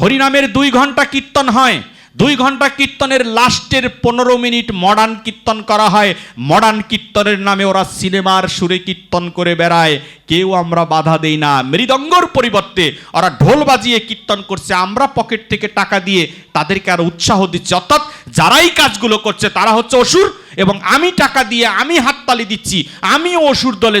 হরিনামের দুই ঘণ্টা কীর্তন হয়। দুই ঘণ্টা কীর্তনের লাস্টের পনেরো মিনিট মডার্ন কীর্তন করা হয়। মডার্ন কীর্তনের নামে ওরা সিনেমার সুরে কীর্তন করে বেড়ায়। কেউ আমরা বাধা দেই না। মৃদঙ্গর পরিবর্তে ওরা ঢোল বাজিয়ে কীর্তন করছে। আমরা পকেট থেকে টাকা দিয়ে তাদেরকে আর উৎসাহ দিচ্ছি। অর্থাৎ যারাই কাজগুলো করছে তারা হচ্ছে অসুর এবং আমি টাকা দিয়ে, আমি হাততালি দিচ্ছি, আমিও অসুর দলে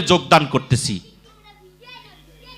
যোগদান করতেছি।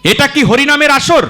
এটা কি হরিনামের আসর?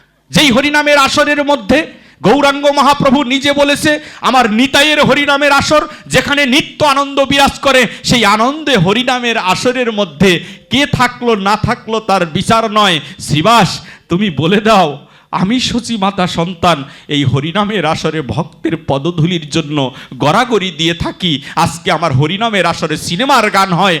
যেই হরিনামের আসরের মধ্যে গৌরাঙ্গ মহাপ্রভু নিজে বলেছে, আমার নিতাইয়ের হরিনামের আসর, যেখানে নিত্য আনন্দ বিরাজ করে, সেই আনন্দে হরিনামের আসরের মধ্যে কে থাকল না থাকল তার বিচার নয়। শ্রীবাস, তুমি বলে দাও আমি সচি মাতা সন্তান, এই হরিনামের আসরে ভক্তের পদধূলির জন্য গড়াগড়ি দিয়ে থাকি। আজকে আমার হরিনামের আসরে সিনেমার গান হয়,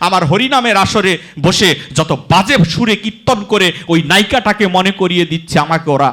আমার হরিনামের আসরে বসে যত বাজে সুরে কীর্তন করে, ওই নায়িকাটাকে মনে করিয়ে দিচ্ছে আমাকে ওরা।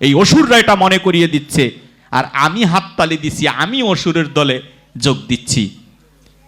এই অসুররা এটা মনে করিয়ে দিচ্ছে। আর আমি হাততালি দিচ্ছি আমি অসুরের দলে যোগ দিচ্ছি।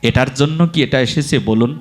এটার জন্য কি এটা এসেছে বলুন?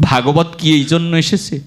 ভাগবত কি এই জন্য এসেছে?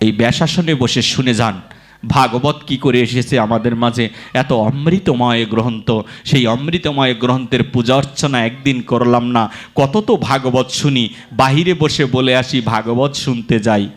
এই ব্যাসাসনে বসে শুনে যান। ভাগবত কি করে এসেছে আমাদের মাঝে? এত অমৃতময় গ্রন্থ। সেই অমৃতময় গ্রন্থের পূজা অর্চনা একদিন করলাম না। কত তো ভাগবত শুনি, বাহিরে বসে বলে আসি, ভাগবত শুনতে যাই।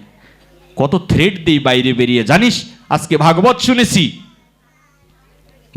কত থ্রেড দিই বাইরে বেরিয়ে। জানিস, আজকে ভাগবত শুনেছি।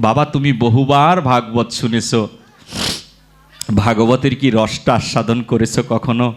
বাবা, তুমি বহুবার ভাগবত শুনেছ। ভাগবতের কি রসটা আস্বাদন করেছ কখনো?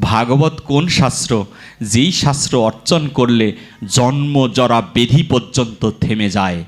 ভাগবত কোন শাস্ত্র? যেই শাস্ত্র অর্চন করলে জন্ম জরা বেধি পর্যন্ত থেমে যায়।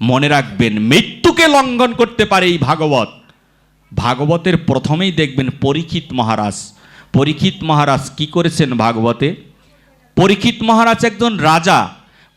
মনে রাখবেন, মৃত্যুকে লঙ্ঘন করতে পারে এই ভাগবত। ভাগবতের প্রথমেই দেখবেন পরীক্ষিত মহারাজ। পরীক্ষিত মহারাজ কি করেছেন ভাগবতে? পরীক্ষিত মহারাজ একজন রাজা।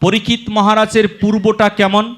পরীক্ষিত মহারাজের পূর্বটা কেমন?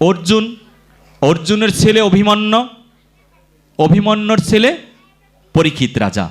অর্জুন। অর্জুনের ছেলে অভিমন্যু। অভিমন্যুর ছেলে পরীক্ষিত রাজা।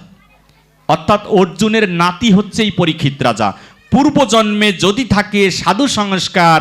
অর্থাৎ অর্জুনের নাতি হচ্ছে এই পরীক্ষিত রাজা। পূর্বজন্মে যদি থাকে সাধু সংস্কার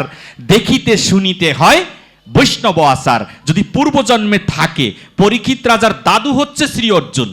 দেখিতে শুনিতে হয় বৈষ্ণব আচার। যদি পূর্বজন্মে থাকে, পরীক্ষিত রাজার দাদু হচ্ছে শ্রী অর্জুন,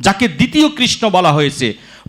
যাকে দ্বিতীয় কৃষ্ণ বলা হয়েছে।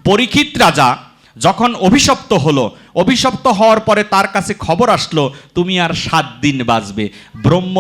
পরীক্ষিত রাজা যখন অভিশপ্ত হলো, অভিশপ্ত হওয়ার পরে তার কাছে খবর আসলো, তুমি আর সাত দিন বাঁচবে। ব্রহ্ম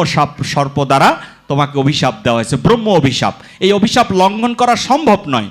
সর্প দ্বারা তোমাকে অভিশাপ দেওয়া হয়েছে, ব্রহ্ম অভিশাপ। এই অভিশাপ লঙ্ঘন করা সম্ভব নয়।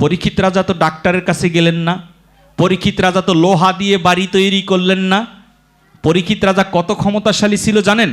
পরীক্ষিত রাজা তো ডাক্তারের কাছে গেলেন না, পরীক্ষিত রাজা তো লোহা দিয়ে বাড়ি তৈরি করলেন না। পরীক্ষিত রাজা কত ক্ষমতাশালী ছিল জানেন?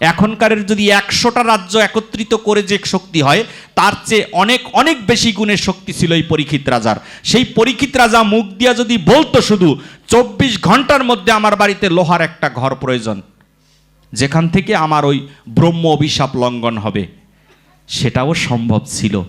এখনকারের যদি একশোটা রাজ্য একত্রিত করে যে শক্তি হয়, তার চেয়ে অনেক অনেক বেশি গুণের শক্তি ছিল এই পরীক্ষিত রাজার। সেই পরীক্ষিত রাজা মুখ দিয়া যদি বলতো শুধু, চব্বিশ ঘণ্টার মধ্যে আমার বাড়িতে লোহার একটা ঘর প্রয়োজন। যেখান থেকে আমার ওই ব্রহ্ম অভিশাপ লঙ্ঘন হবে। সেটাও সম্ভব ছিল।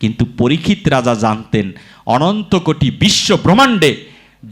কিন্তু পরীক্ষিত রাজা জানতেন, অনন্ত কোটি বিশ্ব ব্রহ্মাণ্ডে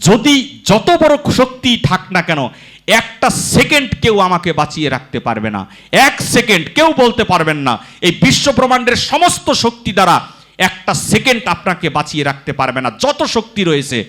যদি যত বড় শক্তি থাক না কেন, একটা সেকেন্ড কেউ আমাকে বাঁচিয়ে রাখতে পারবে না। এক সেকেন্ড কেউ বলতে পারবেন না, এই বিশ্ব ব্রহ্মাণ্ডের সমস্ত শক্তি দ্বারা একটা সেকেন্ড আপনাকে বাঁচিয়ে রাখতে পারবে না। যত শক্তি রয়েছে,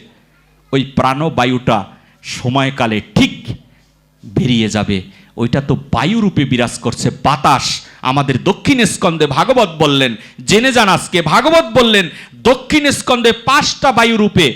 ওই প্রাণবায়ুটা সময়কালে ঠিক বেরিয়ে যাবে। ওইটা তো বায়ুরূপে বিরাজ করছে, বাতাস। আমাদের দক্ষিণ স্কন্দে ভাগবত বললেন, জেনে যান আজকে, ভাগবত বললেন, দক্ষিণ স্কন্দে পাঁচটা বায়ুরূপে,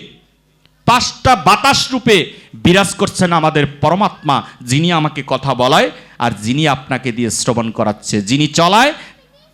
পাঁচটা বাতাস রূপে বিরাজ করছেন আমাদের পরমাত্মা, যিনি আমাকে কথা বলায়, আর যিনি আপনাকে দিয়ে শ্রবণ করাচ্ছে। যিনি চলায়,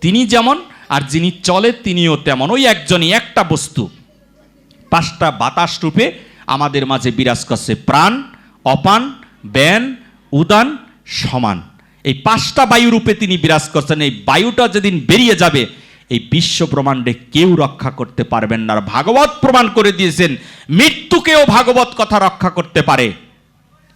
তিনি যেমন, আর যিনি চলে, তিনিও তেমন। ওই একজনই, একটা বস্তু। পাঁচটা বাতাস রূপে আমাদের মাঝে বিরাজ করছে, প্রাণ, অপান, ব্যান, উদান সমান। এই পাঁচটা বায়ু রূপে তিনি বিরাজ করছেন। এই বায়ুটা যেদিন বেরিয়ে যাবে, এই বিশ্ব ব্রহ্মাণ্ডে কেউ রক্ষা করতে পারবেন না। আর ভাগবত প্রমাণ করে দিয়েছেন, মৃত্যুকেও ভাগবত কথা রক্ষা করতে পারে।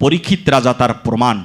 পরীক্ষিত রাজা তার প্রমাণ।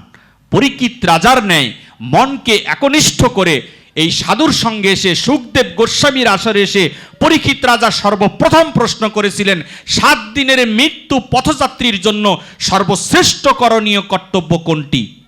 পরীক্ষিত রাজার ন্যায় মনকে একনিষ্ঠ করে এই সাধুর সঙ্গে এসে, সুখদেব গোস্বামীর আসরে এসে পরীক্ষিত রাজা সর্বপ্রথম প্রশ্ন করেছিলেন, সাত দিনের মৃত্যু পথযাত্রীর জন্য সর্বশ্রেষ্ঠ করণীয় কর্তব্য কোনটি?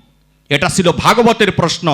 এটা ছিল ভাগবতের প্রশ্ন।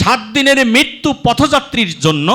সাত দিনের মৃত্যু পথযাত্রীর জন্য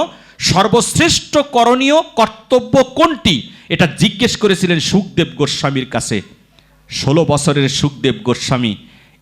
সর্বশ্রেষ্ঠ করণীয় কর্তব্য কোনটি? এটা জিজ্ঞেস করেছিলেন সুখদেব গোস্বামীর কাছে। ষোলো বছরের সুখদেব গোস্বামী,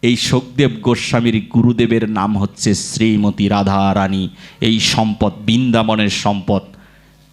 এই সুখদেব গোস্বামীর গুরুদেবের নাম হচ্ছে শ্রীমতী রাধা রানী এই সম্পদ বৃন্দাবনের সম্পদ।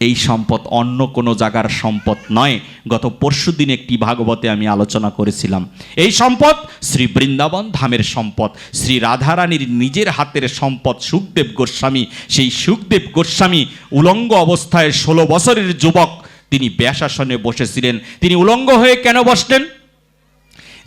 এই সম্পদ অন্য কোনো জায়গার সম্পদ নয়। গত পরশু দিন একটি ভাগবতে আমি আলোচনা করেছিলাম। এই সম্পদ শ্রী বৃন্দাবন ধামের সম্পদ, শ্রী রাধারানীর নিজের হাতের সম্পদ সুখদেব গোস্বামী, সেই সুখদেব গোস্বামী উলঙ্গ অবস্থায় ষোলো বছরের যুবক তিনি ব্যাসাসনে বসেছিলেন। তিনি উলঙ্গ হয়ে কেন বসলেন?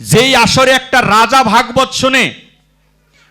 যেই আসরে একটা রাজা ভাগবত শুনে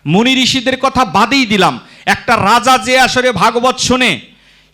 মুনি ঋষিদের কথা বাদেই দিলাম। একটা রাজা যে আসরে ভাগবত শোনে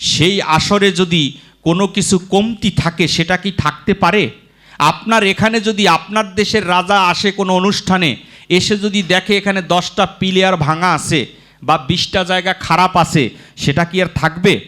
সেই আসরে যদি কোনো কিছু কমতি থাকে, সেটা কি থাকতে পারে? আপনার এখানে যদি আপনার দেশের রাজা আসে কোনো অনুষ্ঠানে, এসে যদি দেখে এখানে দশটা পিলিয়ার ভাঙা আছে বা বিশটা জায়গা খারাপ আছে, সেটা কি আর থাকবে?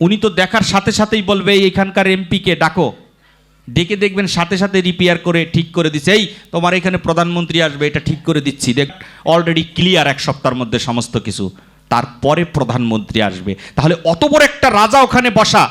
উনি তো দেখার সাথে সাথেই বলবে, "এই এখানকার এমপিকে ডাকো? ডেকে দেখবেন সাথে সাথে রিপেয়ার করে ঠিক করে দিচ্ছে। এই, তোমার এখানে প্রধানমন্ত্রী আসবে, এটা ঠিক করে দিচ্ছি। দেখ অলরেডি ক্লিয়ার এক সপ্তাহের মধ্যে সমস্ত কিছু। তারপরে প্রধানমন্ত্রী আসবে। তাহলে অত বড় একটা রাজা ওখানে বসা,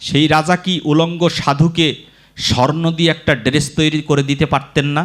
সেই রাজা কি উলঙ্গ সাধুকে স্বর্ণ দিয়ে একটা ড্রেস তৈরি করে দিতে পারতেন না?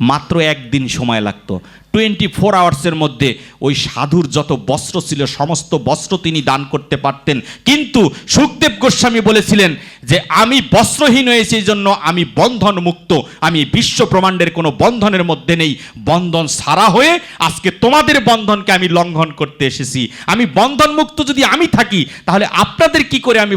মাত্র একদিন সময় লাগত। টোয়েন্টি ফোর আওয়ার্সের মধ্যে ওই সাধুর যত বস্ত্র ছিল, সমস্ত বস্ত্র তিনি দান করতে পারতেন। কিন্তু সুখদেব গোস্বামী বলেছিলেন যে, আমি বস্ত্রহীন হয়েছি, এই জন্য আমি বন্ধন মুক্ত। আমি বিশ্ব ব্রহ্মাণ্ডের কোনো বন্ধনের মধ্যে নেই। বন্ধন সারা হয়ে আজকে তোমাদের বন্ধনকে আমি লঙ্ঘন করতে এসেছি। আমি বন্ধন মুক্ত যদি আমি থাকি, তাহলে আপনাদের কি করে আমি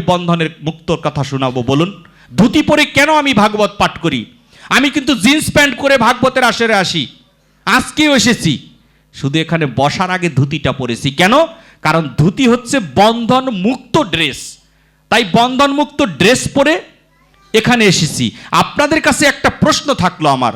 বন্ধনের মুক্তর কথা শোনাবো বলুন? ধুতি পরে কেন আমি ভাগবত পাঠ করি? আমি কিন্তু জিন্স প্যান্ট করে ভাগবতের আসরে আসি। আজকেও এসেছি। শুধু এখানে বসার আগে ধুতিটা পরেছি। কেন? কারণ ধুতি হচ্ছে বন্ধন মুক্ত ড্রেস। তাই বন্ধন মুক্ত ড্রেস পরে এখানে এসেছি। আপনাদের কাছে একটা প্রশ্ন থাকল আমার।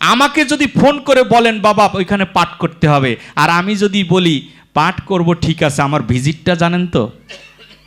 আমাকে যদি ফোন করে বলেন, বাবা, ওইখানে পাঠ করতে হবে। আর আমি যদি বলি, পাঠ করব, ঠিক আছে, আমার ভিজিটটা জানেন তো?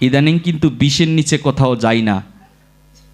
ইদানিং কিন্তু বিশের নিচে কোথাও যাই না।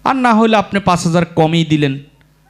আর না হলে আপনি পাঁচ হাজার কমই দিলেন।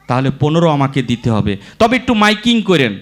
তাহলে পনেরো আমাকে দিতে হবে। তবে একটু মাইকিং করেন।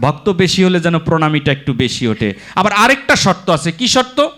ভক্ত বেশি হলে যেন প্রণামীটা একটু বেশি ওঠে। আবার আরেকটা শর্ত আছে। কি শর্ত?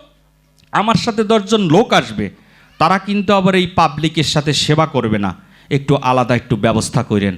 আমার সাথে দশজন লোক আসবে। তারা কিন্তু আবার এই পাবলিকের সাথে সেবা করবে না। একটু আলাদা একটু ব্যবস্থা করেন।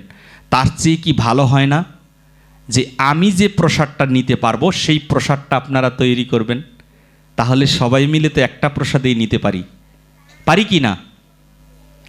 তার চেয়ে কি ভালো হয় না? যে আমি যে প্রসাদটা নিতে পারব, সেই প্রসাদটা আপনারা তৈরি করবেন। তাহলে সবাই মিলে তো একটা প্রসাদেই নিতে পারি। পারি কি না?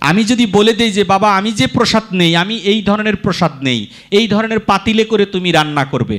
আমি যদি বলে দেই যে, বাবা, আমি যে প্রসাদ নেই, আমি এই ধরনের প্রসাদ নেই, এই ধরনের পাতিলে করে তুমি রান্না করবে,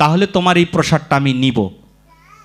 তাহলে তোমার এই প্রসাদটা আমি নিব।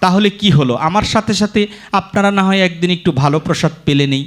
তাহলে কি হলো? আমার সাথে সাথে আপনারা না হয় একদিন একটু ভালো প্রসাদ পেলে নেই।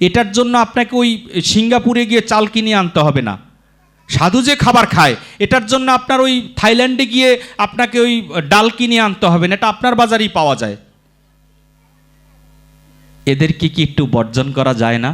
এটার জন্য আপনাকে ওই সিঙ্গাপুরে গিয়ে চাল কিনে আনতে হবে না। সাধু যে খাবার খায়, এটার জন্য আপনার ওই থাইল্যান্ডে গিয়ে আপনাকে ওই ডাল কিনে আনতে হবে না, এটা আপনার বাজারেই পাওয়া যায়। এদেরকে কি একটু বর্জন করা যায় না?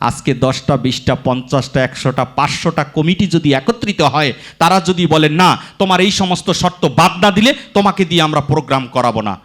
আজকে দশটা, বিশটা, পঞ্চাশটা, একশোটা, পাঁচশোটা কমিটি যদি একত্রিত হয়, তারা যদি বলেন না, তোমার এই সমস্ত শর্ত বাদ না দিলে তোমাকে দিয়ে আমরা প্রোগ্রাম করাবো না।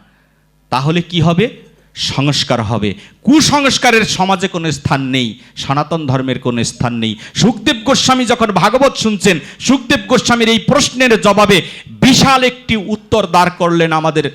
তাহলে কি হবে? সংস্কার হবে। কুসংস্কারের সমাজে কোনো স্থান নেই, সনাতন ধর্মের কোনো স্থান নেই। সুখদেব গোস্বামী যখন ভাগবত শুনছেন, সুখদেব গোস্বামীর এই প্রশ্নের জবাবে বিশাল একটি উত্তর দাঁড় করলেন আমাদের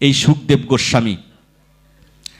এই সুখদেব গোস্বামী।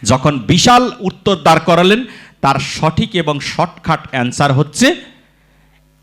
যখন বিশাল উত্তর দাঁড় করালেন তার সঠিক এবং শর্টকাট অ্যান্সার হচ্ছে,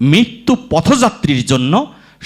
মৃত্যু পথযাত্রীর জন্য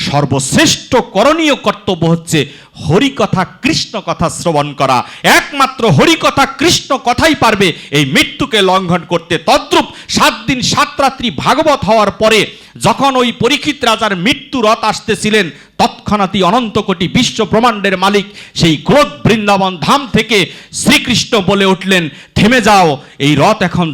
সর্বশ্রেষ্ঠ করণীয় কর্তব্য হচ্ছে হরিকথা কৃষ্ণ কথা শ্রবণ করা। একমাত্র হরিকথা কৃষ্ণ কথাই পারবে এই মৃত্যুকে লঙ্ঘন করতে। তদ্রূপ সাত দিন সাত রাত্রি ভাগবত হওয়ার পরে যখন ওই পরীক্ষিত রাজার মৃত্যু রথ আসতেছিলেন তৎক্ষণাৎই অনন্ত কোটি বিশ্ব ব্রহ্মাণ্ডের মালিক সেই ক্রোধ বৃন্দাবন ধাম থেকে শ্রীকৃষ্ণ বলে উঠলেন, থেমে যাও, এই রথ এখন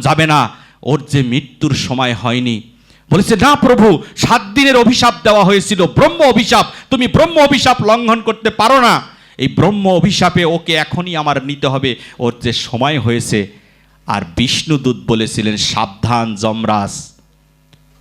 যাবে না। ওর যে মৃত্যুর সময় হয়নি। বলেছে, না প্রভু, সাত দিনের অভিশাপ দেওয়া হয়েছিল। ব্রহ্ম অভিশাপ, তুমি ব্রহ্ম অভিশাপ লঙ্ঘন করতে পারো না। এই ব্রহ্ম অভিশাপে ওকে এখনই আমার নিতে হবে। ওর যে সময় হয়েছে। আর বিষ্ণুদূত বলেছিলেন, সাবধান যমরাজ।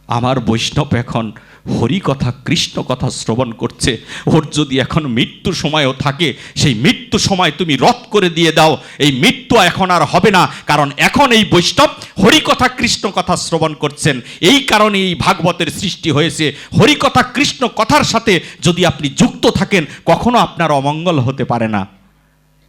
আমার বৈষ্ণব এখন হরি কথা, কৃষ্ণ কথা শ্রবণ করছে। ওর যদি এখন মৃত্যু সময়ও থাকে, সেই মৃত্যু সময় তুমি রদ করে দিয়ে দাও। এই মৃত্যু এখন আর হবে না, কারণ এখন এই বৈষ্ণব হরি কথা, কৃষ্ণ কথা শ্রবণ করছেন। এই কারণে এই ভাগবতের সৃষ্টি হয়েছে। হরি কথা, কৃষ্ণ কথার সাথে যদি আপনি যুক্ত থাকেন, কখনো আপনার অমঙ্গল হতে পারে না।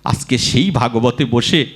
আজকে সেই ভাগবতে বসে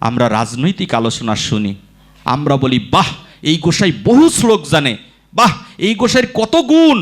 আমরা রাজনৈতিক আলোচনা শুনি। আমরা বলি, বাহ, এই গোসাই বহু শ্লোক জানে। বাহ, এই গোসাইয়ের কত গুণ।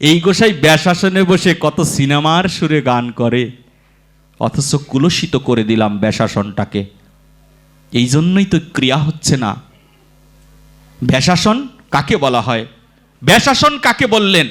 এই গোসাই ব্যাসাসনে বসে কত সিনেমার সুরে গান করে। অথচ কুলসিত করে দিলাম ব্যাসাসনটাকে এই জন্যই তো ক্রিয়া হচ্ছে না। ব্যাসাসন কাকে বলা হয়? ব্যাসাসন কাকে বললেন?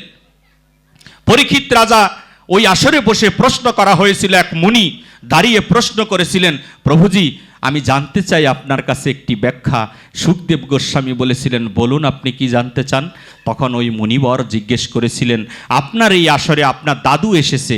পরীক্ষিত রাজা ওই আসরে বসে প্রশ্ন করা হয়েছিল এক মুনি, দাঁড়িয়ে প্রশ্ন করেছিলেন, প্রভুজি আমি জানতে চাই আপনার কাছে একটি ব্যাখ্যা। সুখদেব গোস্বামী বলেছিলেন, বলুন আপনি কি জানতে চান? তখন ওই মুনিবর জিজ্ঞেস করেছিলেন, আপনার এই আসরে আপনার দাদু এসেছে।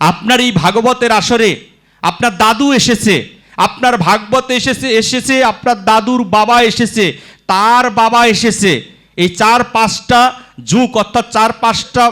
আপনার এই ভাগবতের আসরে আপনার দাদু এসেছে। আপনার ভাগবত এসেছে এসেছে, আপনার দাদুর বাবা এসেছে, তার বাবা এসেছে। এই চার পাঁচটা যুগ অর্থাৎ চার পাঁচটা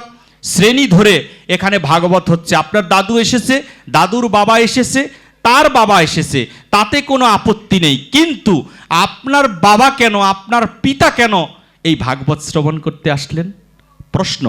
শ্রেণি ধরে এখানে ভাগবত হচ্ছে। আপনার দাদু এসেছে, দাদুর বাবা এসেছে তার বাবা এসেছে, তাতে কোনো আপত্তি নেই। কিন্তু আপনার বাবা কেন, আপনার পিতা কেন এই ভাগবত শ্রবণ করতে আসলেন? প্রশ্ন।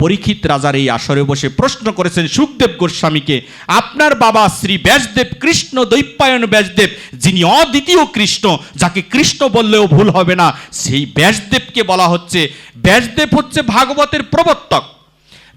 পরীক্ষিত রাজার এই আসরে বসে প্রশ্ন করেছেন সুখদেব গোস্বামীকে, আপনার বাবা শ্রী ব্যাসদেব কৃষ্ণ দৈপায়ন ব্যাসদেব, যিনি অদ্বিতীয় কৃষ্ণ, যাকে কৃষ্ণ বললেও ভুল হবে না, সেই ব্যাসদেবকে বলা হচ্ছে, ব্যাসদেব হচ্ছে ভাগবতের প্রবর্তক।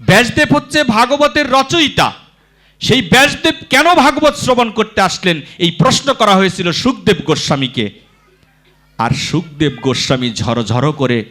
ব্যাসদেব হচ্ছে ভাগবতের রচয়িতা। সেই ব্যাসদেব কেন ভাগবত শ্রবণ করতে আসলেন? এই প্রশ্ন করা হয়েছিল সুখদেব গোস্বামীকে। আর সুখদেব গোস্বামী ঝড়ো করে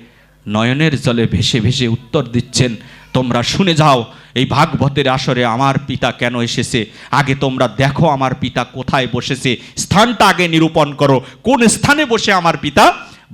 নয়নের জলে ভেসে ভেসে উত্তর দিচ্ছেন, তোমরা শুনে যাও, এই ভাগবতের আসরে আমার পিতা কেন এসেছে? আগে তোমরা দেখো আমার পিতা কোথায় বসেছে। স্থানটা আগে নিরূপণ করো। কোন স্থানে বসে আমার পিতা?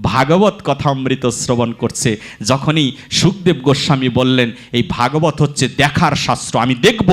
ভাগবত কথামৃত শ্রবণ করছে। যখনই সুখদেব গোস্বামী বললেন, এই ভাগবত হচ্ছে দেখার শাস্ত্র, আমি দেখব।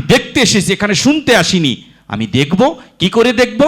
দেখতে এসেছি, এখানে শুনতে আসিনি। আমি দেখব, কি করে দেখব?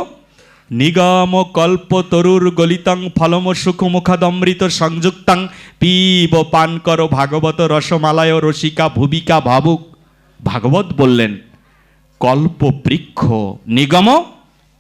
নিগম কল্প তরুর গলিতাং ফলম সুখ মুখাদমৃত সংযুক্তাং পিব পান কর ভাগবত রসমালায় রসিকা ভূমিকা ভাবুক। ভাগবত বললেন, কল্প বৃক্ষ, নিগম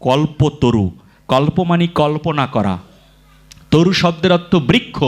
কল্প তরু। কল্প মানে কল্পনা করা। তরু শব্দের অর্থ বৃক্ষ।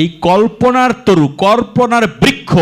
এই কল্পনার তরু, কল্পনার বৃক্ষ,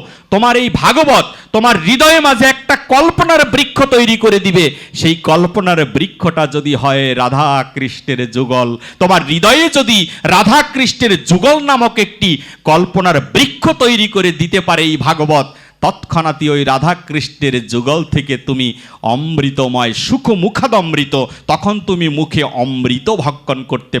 তোমার এই ভাগবত তোমার হৃদয়ে মাঝে একটা কল্পনার বৃক্ষ তৈরি করে দিবে। সেই কল্পনার বৃক্ষটা যদি হয় রাধা কৃষ্ণের যুগল, তোমার হৃদয়ে যদি রাধা কৃষ্ণের যুগল নামক একটি কল্পনার বৃক্ষ তৈরি করে দিতে পারে এই ভাগবত তৎক্ষণাৎই ওই রাধাকৃষ্ণের যুগল থেকে তুমি অমৃতময় সুখ মুখাদমৃত তখন তুমি মুখে অমৃত ভক্ষণ করতে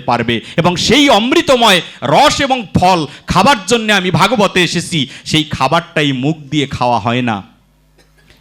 পারবে। এবং সেই অমৃতময় রস এবং ফল খাবার জন্য আমি ভাগবতে এসেছি, সেই খাবারটাই মুখ দিয়ে খাওয়া হয় না।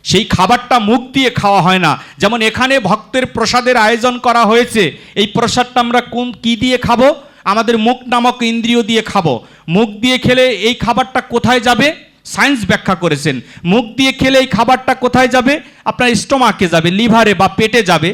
সেই খাবারটা মুখ দিয়ে খাওয়া হয় না। যেমন এখানে ভক্তের প্রসাদের আয়োজন করা হয়েছে, এই প্রসাদটা আমরা কোন, কি দিয়ে খাব? আমাদের মুখ নামক ইন্দ্রিয় দিয়ে খাব। মুখ দিয়ে খেলে এই খাবারটা কোথায় যাবে? সায়েন্স ব্যাখ্যা করেছেন, মুখ দিয়ে খেলে এই খাবারটা কোথায় যাবে? আপনার স্টোমাকে যাবে, লিভারে বা পেটে যাবে।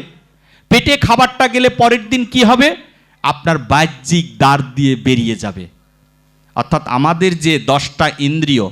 পেটে খাবারটা গেলে পরের দিন কি হবে? আপনার বাহ্যিক দ্বার দিয়ে বেরিয়ে যাবে। অর্থাৎ আমাদের যে দশটা ইন্দ্রিয়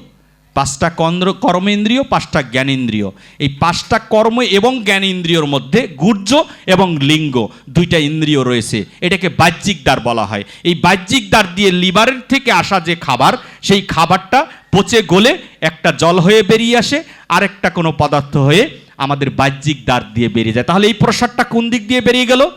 পাঁচটা কন্দ্র কর্মেন্দ্রিয়, পাঁচটা জ্ঞানেন্দ্রিয়। এই পাঁচটা কর্ম এবং জ্ঞানেন্দ্রিয়র মধ্যে গুর্জ এবং লিঙ্গ দুইটা ইন্দ্রিয় রয়েছে। এটাকে বাহ্যিক দ্বার বলা হয়। এই বাহ্যিক দ্বার দিয়ে লিভারের থেকে আসা যে খাবার, সেই খাবারটা পচে গলে একটা জল হয়ে বেরিয়ে আসে আর একটা কোনো পদার্থ হয়ে আমাদের বাহ্যিক দ্বার দিয়ে বেরিয়ে যায়। তাহলে এই প্রসাদটা কোন দিক দিয়ে বেরিয়ে গেল?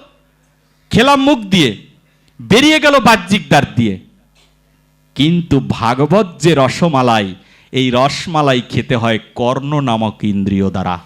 খেলাম মুখ দিয়ে। বেরিয়ে গেল বাহ্যিক দ্বার দিয়ে। কিন্তু ভাগবত যে রসমালাই এই রসমালাই খেতে হয় কর্ণ নামক ইন্দ্রিয় দ্বারা।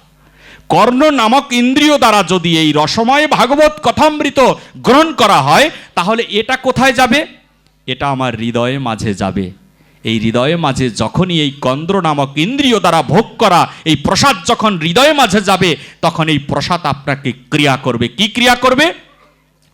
কর্ণ নামক ইন্দ্রিয় দ্বারা যদি এই রসময় ভাগবত কথামৃত গ্রহণ করা হয়, তাহলে এটা কোথায় যাবে? এটা আমার হৃদয়ে মাঝে যাবে। এই হৃদয়ে মাঝে যখনই এই কন্দ্র নামক ইন্দ্রিয় দ্বারা ভোগ করা, এই প্রসাদ যখন হৃদয়ে মাঝে যাবে, তখন এই প্রসাদ আপনাকে ক্রিয়া করবে। কি ক্রিয়া করবে?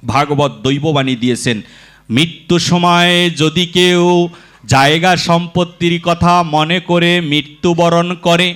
ভাগবত দৈববাণী দিয়েছেন, মৃত্যু সময়ে যদি কেউ জায়গা সম্পত্তির কথা মনে করে মৃত্যুবরণ করে,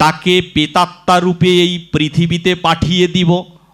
তাকে পেতাত্মা রূপে এই পৃথিবীতে পাঠিয়ে দিব।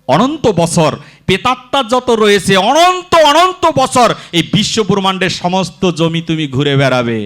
অনন্ত বছর, পেতাত্মা যত রয়েছে, অনন্ত অনন্ত বছর এই বিশ্ব ব্রহ্মাণ্ডের সমস্ত জমি তুমি ঘুরে বেড়াবে।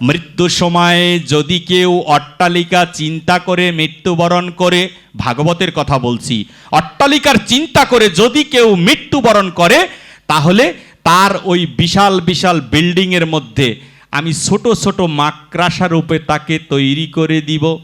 মৃত্যু সময়ে যদি কেউ অট্টালিকা চিন্তা করে মৃত্যুবরণ করে, ভাগবতের কথা বলছি, অট্টালিকার চিন্তা করে যদি কেউ মৃত্যুবরণ করে, তাহলে তার ওই বিশাল বিশাল বিল্ডিংয়ের মধ্যে আমি ছোট ছোট মাকড়াসা রূপে তাকে তৈরি করে দিব।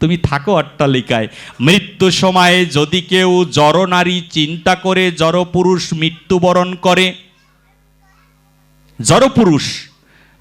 তুমি থাকো অট্টালিকায়। মৃত্যু সময়ে যদি কেউ জড় নারী চিন্তা করে জড় পুরুষ মৃত্যুবরণ করে জড়পুরুষ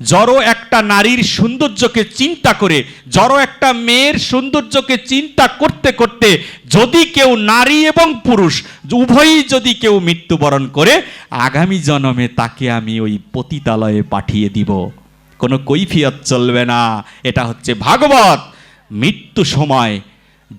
জড়ো একটা নারীর সৌন্দর্যকে চিন্তা করে, জড়ো একটা মেয়ের সৌন্দর্যকে চিন্তা করতে করতে যদি কেউ নারী এবং পুরুষ উভয়ই যদি কেউ মৃত্যুবরণ করে, আগামী জন্মে তাকে আমি ওই পতিতালয়ে পাঠিয়ে দিব। কোনো কৈফিয়ত চলবে না। এটা হচ্ছে ভাগবত। মৃত্যু সময়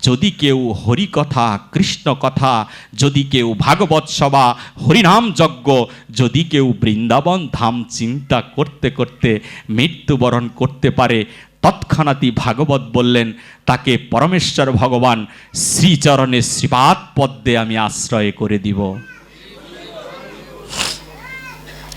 যদি কেউ হরি কথা কৃষ্ণ কথা যদি কেউ ভাগবত সভা, হরিনাম যজ্ঞ, যদি কেউ বৃন্দাবন ধাম চিন্তা করতে করতে মৃত্যুবরণ করতে পারে, তৎক্ষণাৎই ভাগবত বললেন, তাকে পরমেশ্বর ভগবান শ্রীচরণে শ্রীপাদ পদ্মে আমি আশ্রয় করে দিব।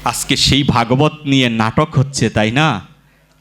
আজকে সেই ভাগবত নিয়ে নাটক হচ্ছে, তাই না?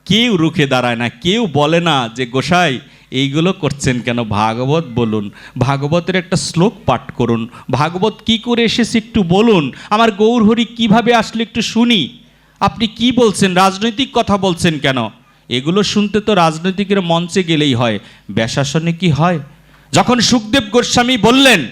কেউ রুখে দাঁড়ায় না, কেউ বলে না যে, গোসাই এইগুলো করছেন কেন? ভাগবত বলুন। ভাগবতের একটা শ্লোক পাঠ করুন। ভাগবত কি করে এসেছে একটু বলুন। আমার গৌরহরি কীভাবে আসলে একটু শুনি। আপনি কি বলছেন? রাজনৈতিক কথা বলছেন কেন? এগুলো শুনতে তো রাজনৈতিকের মঞ্চে গেলেই হয়। ব্যাসাসনে কি হয়? যখন সুখদেব গোস্বামী বললেন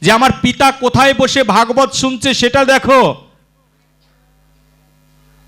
যে, আমার পিতা কোথায় বসে ভাগবত শুনছে সেটা দেখো।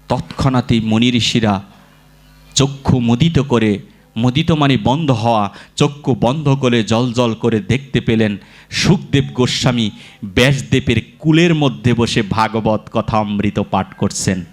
তৎক্ষণাৎই মনি ঋষিরা চক্ষু মুদিত করে মুদিত মানে বন্ধ হওয়া, চক্ষু বন্ধ করে জল জল করে দেখতে পেলেন সুখদেব গোস্বামী ব্যাসদেবের কুলের মধ্যে বসে ভাগবত কথা অমৃত পাঠ করছেন।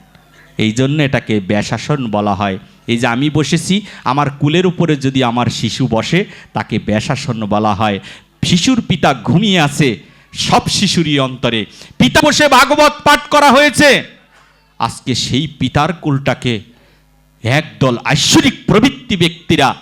এই জন্য এটাকে ব্যাসাসন বলা হয়। এই যে আমি বসেছি, আমার কুলের উপরে যদি আমার শিশু বসে, তাকে ব্যাসাসন বলা হয়। শিশুর পিতা ঘুমিয়ে আছে, সব শিশুরই অন্তরে। পিতা বসে ভাগবত পাঠ করা হয়েছে। আজকে সেই পিতার কুলটাকে একদল ঐশ্বরিক প্রবৃত্তি ব্যক্তিরা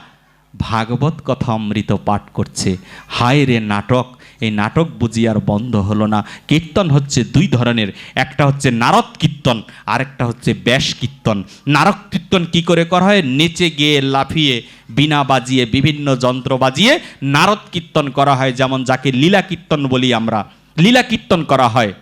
ভাগবত কথা অমৃত পাঠ করছে। হায় রে নাটক, এই নাটক বুঝি আর বন্ধ হলো না। কীর্তন হচ্ছে দুই ধরনের, একটা হচ্ছে নারদ কীর্তন, আরেকটা হচ্ছে ব্যাস কীর্তন। নারক কীর্তন কি করে করা হয়? নেচে গিয়ে লাফিয়ে, বিনা বাজিয়ে বিভিন্ন যন্ত্র বাজিয়ে নারদ কীর্তন করা হয়, যেমন যাকে লীলা কীর্তন বলি আমরা। লীলা কীর্তন করা হয়।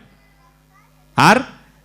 আর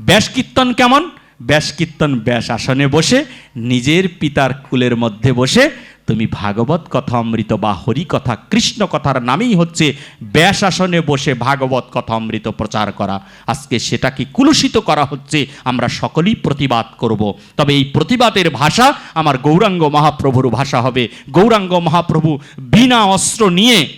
ব্যাস কীর্তন কেমন? ব্যাস কীর্তন, ব্যাস আসনে বসে, নিজের পিতার কুলের মধ্যে বসে, তুমি ভাগবত কথা অমৃত বা হরি কথা, কৃষ্ণ কথার নামেই হচ্ছে ব্যাস আসনে বসে ভাগবত কথা অমৃত প্রচার করা। আজকে সেটাকে কুলুষিত করা হচ্ছে, আমরা সকলেই প্রতিবাদ করব। তবে এই প্রতিবাদের ভাষা আমার গৌরাঙ্গ মহাপ্রভুর ভাষা হবে। গৌরাঙ্গ মহাপ্রভু বিনা অস্ত্র নিয়ে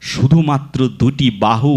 শুধুমাত্র দুটি বাহু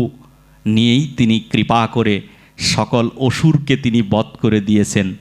নিয়েই তিনি কৃপা করে সকল অসুরকে তিনি বধ করে দিয়েছেন।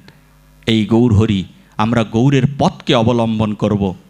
এই গৌরহরি আমরা গৌরের পথকে অবলম্বন করব।